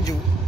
juju.